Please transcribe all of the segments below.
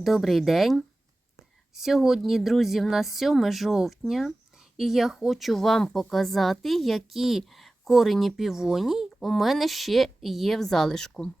Добрий день. Сьогодні, друзі, в нас 7 жовтня, і я хочу вам показати, які корені півоній у мене ще є в залишку.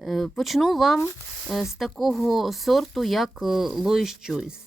Е, Почну вам е, з такого сорту, як е, Lois Choice.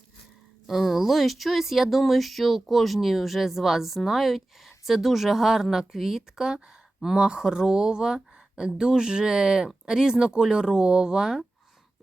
Lois Choice, я думаю, що кожні вже з вас знають. Це дуже гарна квітка, махрова, дуже різнокольорова,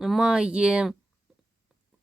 має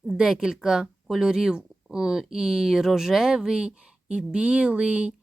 декілька кольорів е, і рожевий, і білий,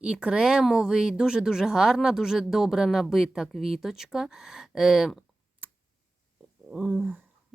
і кремовий. Дуже-дуже гарна, дуже добре набита квіточка. Е,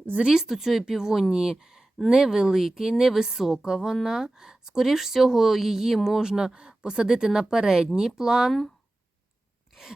Зріст у цієї півонії невеликий, невисока вона. Скоріш всього, її можна посадити на передній план.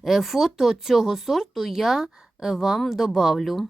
Е, Фото цього сорту я вам добавлю.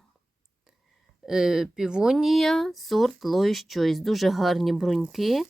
Е, Півонія, сорт Lois Choice. Дуже гарні бруньки,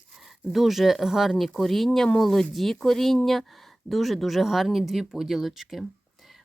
дуже гарні коріння, молоді коріння, дуже-дуже гарні дві поділочки.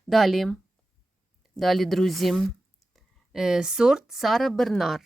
Далі, далі, друзі, е, сорт Сара Бернар.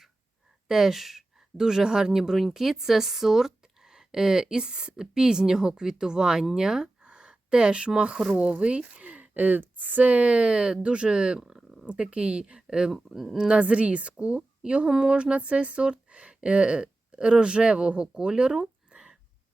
Теж дуже гарні бруньки. Це сорт е, із пізнього квітування, теж махровий. Це дуже такий е, на зрізку його можна, цей сорт е, рожевого кольору,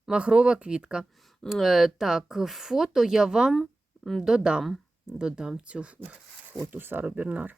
махрова квітка. Е, Так, фото я вам додам. Додам цю фото Сару Бернар.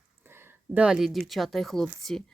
Далі, дівчата і хлопці,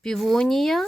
півонія,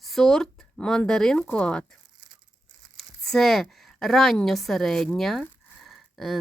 сорт мандарин коат. Це ранньо-середня,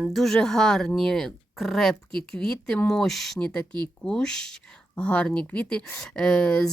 дуже гарні крепкі квіти, мощні такий кущ, гарні квіти. Е,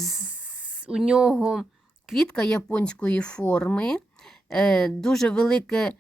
У нього квітка японської форми, е, дуже велика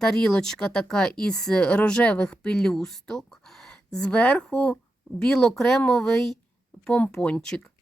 тарілочка така із рожевих пелюсток, зверху білокремовий помпончик.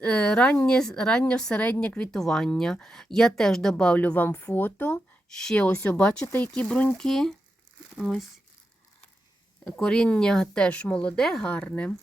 Е, Раннє, ранньо-середнє квітування. Я теж добавлю вам фото. Ще ось, бачите, які бруньки. Ось. Коріння теж молоде, гарне.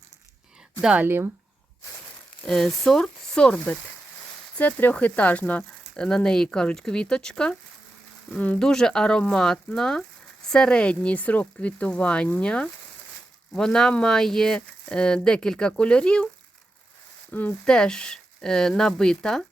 Далі е, сорт сорбет. Це трьохетажна, на неї кажуть, квіточка. Дуже ароматна, середній срок квітування. Вона має е, декілька кольорів, теж е, набита,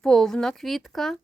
повна квітка.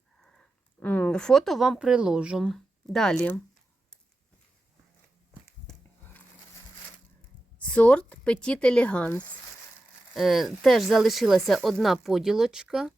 Фото вам приложу. Далі. Сорт Petit Elegance. Е, Теж залишилася одна поділочка.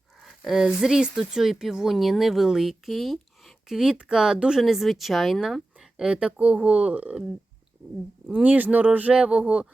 Е, Зріст у цієї півоні невеликий. Квітка дуже незвичайна, е, такого ніжно-рожевого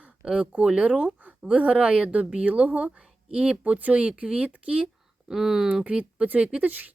кольору, вигорає до білого. І по цій квітки, м, квіт, по цій квіточці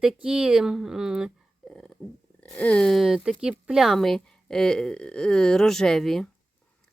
такі, такі плями рожеві.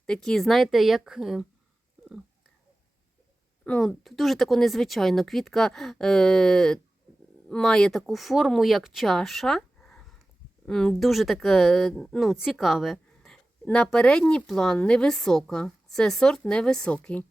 Такі, знаєте, як. е, Ну, дуже тако незвичайно. Квітка е, має таку форму, як чаша. Дуже таке ну, цікаве. На передній план невисока. Це сорт невисокий.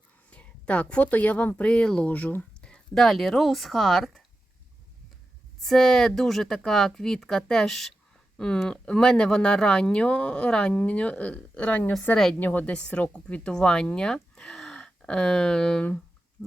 Так, фото я вам приложу. Далі Rose Heart. Це дуже така квітка, теж в мене вона ранньо, ранньо, е, ранньо-середнього десь сроку квітування. Е,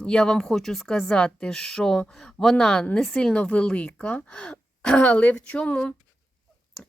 я вам хочу сказати, що вона не сильно велика, але в чому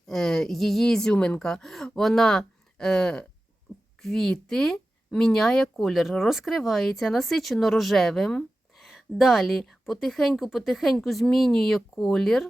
е, її ізюминка? Вона квіти міняє колір, розкривається насичено рожевим. Далі потихеньку-потихеньку змінює колір.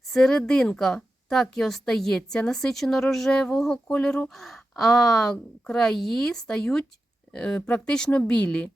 Серединка так і остається насичено рожевого кольору, а краї стають е, практично білі.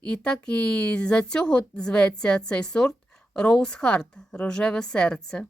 І так і за цього зветься цей сорт Rose Heart, рожеве серце.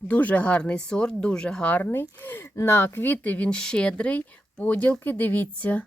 Дуже гарний сорт, дуже гарний. На квіти він щедрий. Поділки, дивіться,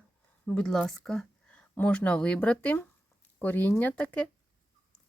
будь ласка, можна вибрати. Коріння таке.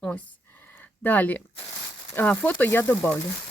Ось. Далі. А, фото я добавлю.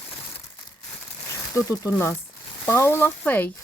Хто тут у нас? Паула Фей.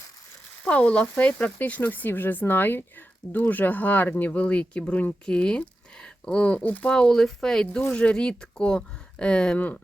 Паула Фей практично всі вже знають. дуже гарні великі бруньки. У Паули Фей дуже рідко ем,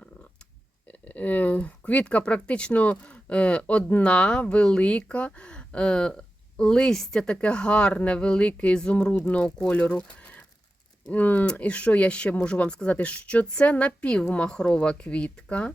е, квітка практично е, одна, велика, е, листя таке гарне, велике, ізумрудного кольору. І що я ще можу вам сказати? Що це напівмахрова квітка,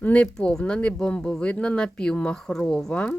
не повна, не бомбовидна, напівмахрова,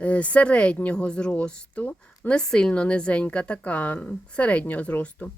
е, середнього зросту, не сильно низенька, така середнього зросту.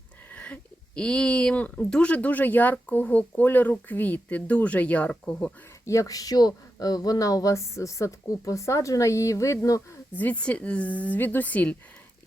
І дуже-дуже яркого кольору квіти, дуже яркого. Якщо е, вона у вас в садку посаджена, її видно звідусіль.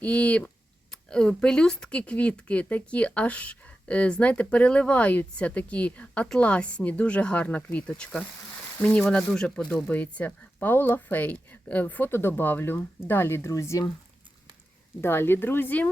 І е, пелюстки квітки такі аж, знаєте, переливаються, такі атласні, дуже гарна квіточка. Мені вона дуже подобається. Паула Фей. Е, Фото добавлю. Далі, друзі. Далі, друзі.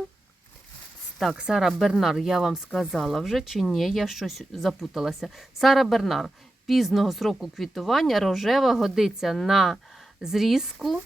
Так, Сара Бернар, я вам сказала вже чи ні, я щось запуталася. Сара Бернар, пізного сроку квітування, рожева, годиться на зрізку.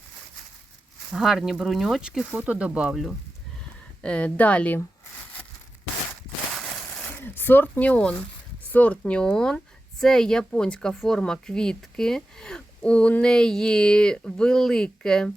Гарні бруньочки, фото добавлю. Е, далі. Сорт Неон. Сорт Неон це японська форма квітки. У неї велике,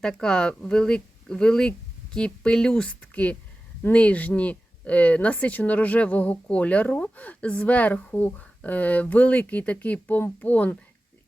така велик, великі пелюстки нижні е, насичено-рожевого кольору. Зверху е, великий такий помпон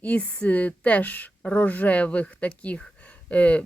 із е, теж рожевих таких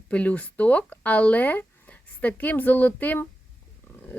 пелюсток, але з таким золотим,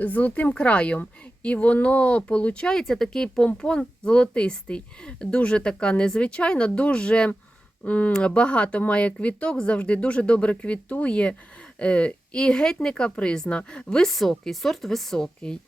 золотим краєм. І воно виходить такий помпон золотистий. Дуже така незвичайна, дуже багато має квіток, завжди дуже добре квітує. Е, І геть не капризна. Високий, сорт високий.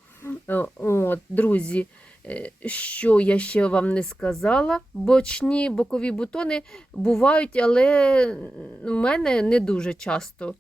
Е, От, друзі, е, що я ще вам не сказала, бочні бокові бутони бувають, але в мене не дуже часто.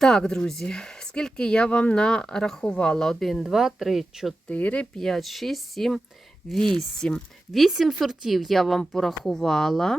Так, друзі, скільки я вам нарахувала? 1, 2, 3, 4, 5, 6, 7, 8. 8 сортів я вам порахувала.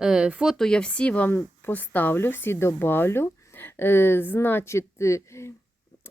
Е, Фото я всі вам поставлю, всі добавлю. Е, Значить, е,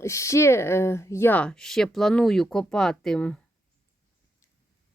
ще я ще планую копати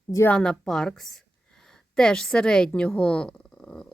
Діана Паркс, теж середнього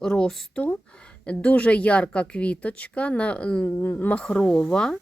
росту, дуже ярка квіточка, махрова,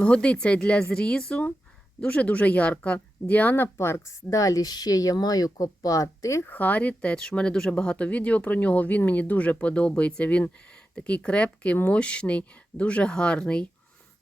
годиться й для зрізу. Дуже-дуже ярка. Діана Паркс. Далі ще я маю копати. Харі Тедж. У мене дуже багато відео про нього. Він мені дуже подобається. Він такий крепкий, мощний, дуже гарний.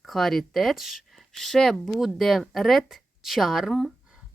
Харі Тедж. Ще буде Red Charm.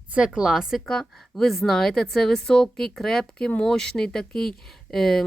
Це класика. Ви знаєте, це високий, крепкий, мощний такий е,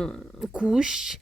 кущ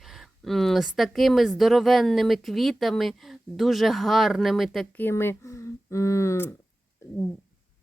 з такими здоровенними квітами, дуже гарними такими. м,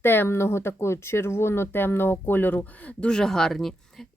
темного, такого червоно-темного кольору, дуже гарні.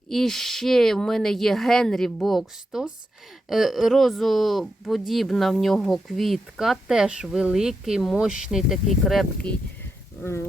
І ще в мене є Генрі Бокстос, е, розоподібна в нього квітка, теж великий, мощний, такий крепкий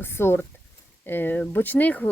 сорт. Е, Бочних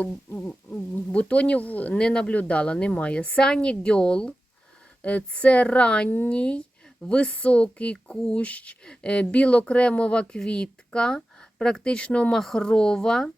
бутонів не наблюдала, немає. Sunny Girl е, це ранній, високий кущ, е, білокремова квітка практично махрова,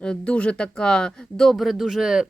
е, дуже така добре, дуже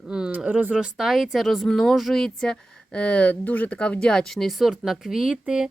розростається, розмножується, е, дуже така вдячний сорт на квіти,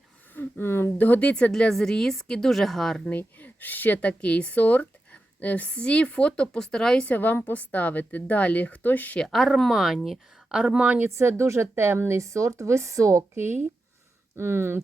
годиться для зрізки, дуже гарний ще такий сорт. Е, Всі фото постараюся вам поставити. Далі, хто ще? Армані. Армані це дуже темний сорт, високий.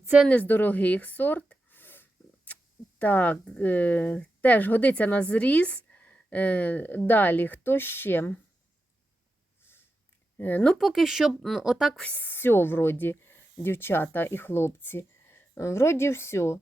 Це не з дорогих сорт. Так, е, теж годиться на зріз. Е, далі, хто ще? Ну, поки що отак все, вроді, дівчата і хлопці. Вроді все.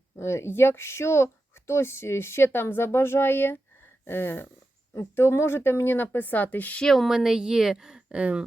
Якщо хтось ще там забажає, то можете мені написати. Ще у мене є е,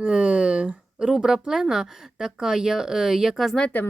е, рубра плена, така, е, яка, знаєте,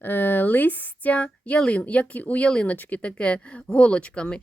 е, листя, ялин, як у ялиночки, таке голочками.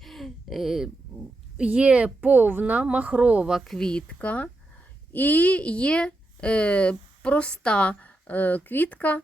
Е, Є повна махрова квітка і є е, проста е, квітка,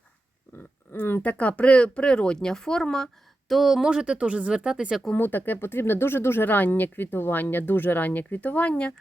така при, природня форма, то можете теж звертатися, кому таке потрібно. Дуже-дуже раннє квітування, дуже раннє квітування.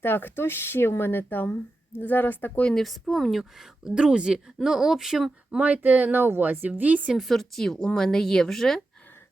Так, хто ще в мене там? Зараз такої не вспомню. Друзі, ну, в общем, майте на увазі, вісім сортів у мене є вже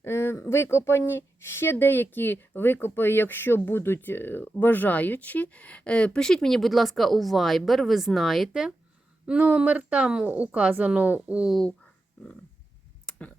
е, викопані. Ще деякі викопаю, якщо будуть е, бажаючі. Е, Пишіть мені, будь ласка, у Viber, ви знаєте. Номер там указано у,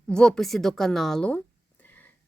в описі до каналу.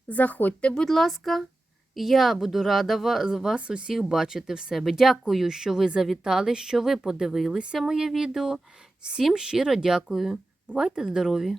Заходьте, будь ласка. Я буду рада вас усіх бачити в себе. Дякую, що ви завітали, що ви подивилися моє відео. Всім щиро дякую. Бувайте здорові!